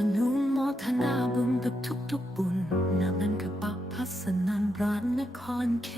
อนุโมทนาบุญกับทุกๆบุญนามนั้นคือปักพัสนันร้านนครเข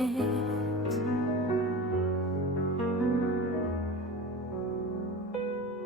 ต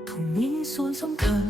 ผู้มีส่วนสำคัญ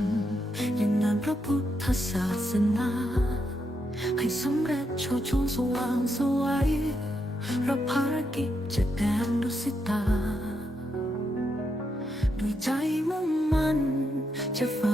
ย่างงานพระพุทธศาสนา ให้สำเร็จโชดช่วงสว่างสวัยรับภารกิจจากแดนดุสิตา ด้วยใจมุ่งมั่นจะฝ่า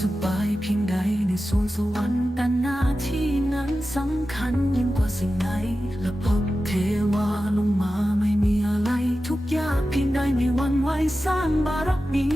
สบายเพียงใดในสวงสวรรค์แต่หน้าที่นั้นสำคัญยิ่งกว่าสิ่งไหน และพบเทวาลงมาไม่มีอะไร ทุกยากเพียงใดในวันไหวสร้างบารมี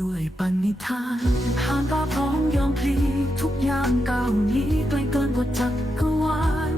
ด้วยปณิธานผ่านตาพร้อมยอมพลีทุกอย่างก้าวนี้ไกลเกินกว่าจักรวาล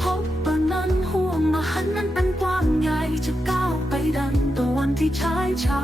พบปะนั้นห่วงมหันนั้นเป็นกว้างใหญ่จะก้าวไปดันตะวันที่ชายชา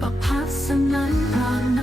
ประพัสนันพราน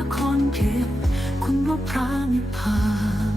นนครเขตคุณว่าพระนิพพาน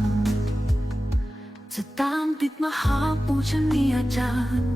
จะตามติดมหาปูชนียาจารย์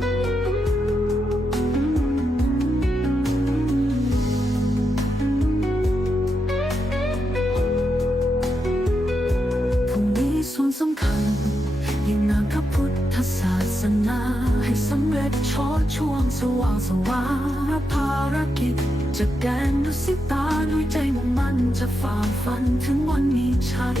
สว่างสว่างรับภารกิจจากแดนดุสิตาด้วยใจมุ่งมั่นจะฝ่าฟันถึงวันมีชัย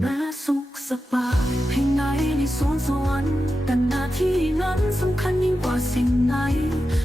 แม้สุขสบายเพียงไหนในสวงสวรรค์แต่หน้าที่นั้นสำคัญยิ่งกว่าสิ่งไหน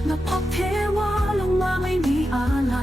และพบเทวาลงมาไม่มีอะไร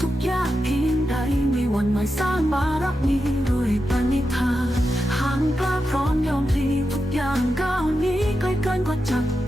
ทุกยากเพียงใดไม่วันไหวสร้างบารมีด้วยปณิธานห่างกล้าพร้อมยอมพลีทุกอย่างก้าวนี้ไกล้เกินกว่าจักร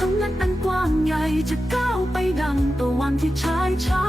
หันนั้นอันกว้างใหญ่จะก้าวไปดังตะวันที่ชายชา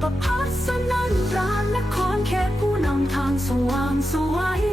ประพัสนันรานนครเขตผู้นำทางสว่างสวัย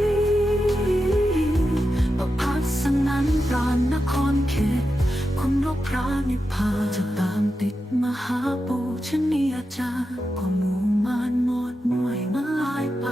ประพัสนันรานนครเขตคุณรบพระนิพพานจะตามติดมหาปูชนียาจารย์ก็มูมานหมดมวยมาลายไป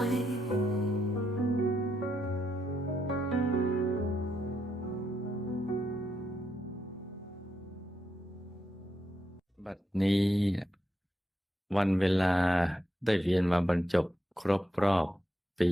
บัดนี้วันเวลาได้เวียนมาบรรจบครบรอบปี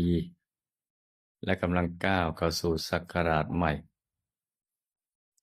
และกำลังก้าวเข้าสู่ศักราชใหม่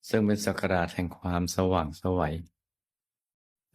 ซึ่งเป็นศักราชแห่งความสว่างสวัย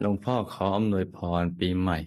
หลวงพ่อขออำนวยพรปีใหม่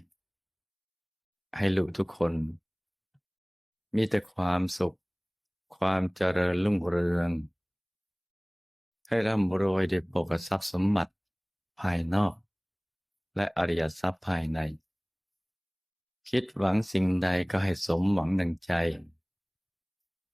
ให้ลูกทุกคน มีแต่ความสุข ความเจริญรุ่งเรือง ให้ร่ำรวยด้วยโภคทรัพย์สมบัติภายนอก และอริยทรัพย์ภายใน คิดหวังสิ่งใดก็ให้สมหวังดังใจ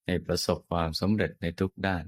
ให้ประสบความสำเร็จในทุกด้าน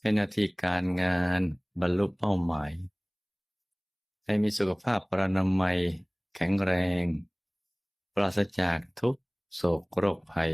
ให้หน้าที่การงานบรรลุเป้าหมาย ให้มีสุขภาพปรานามัย แข็งแรง ปราศจากทุกโศกโรคภัย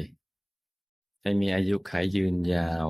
ให้มีอายุขัยยืนยาว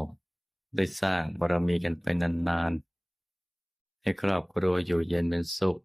ได้สร้างบารมีกันไปนานๆ ให้ครอบครัวอยู่เย็นเป็นสุข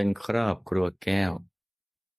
เป็นครอบครัวแก้ว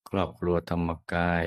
ครอบครัวธรรมกาย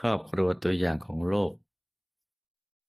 ครอบครัวตัวอย่างของโลก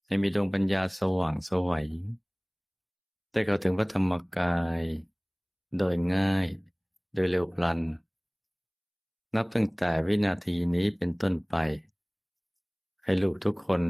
ให้มีดวงปัญญาสว่างสวัยได้เข้าถึงพระธรรมกาย โดยง่าย โดยเร็วพลัน นับตั้งแต่วินาทีนี้เป็นต้นไป ให้ลูกทุกคน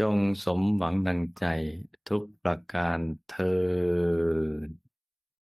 จงสมหวังดังใจทุกประการเทิน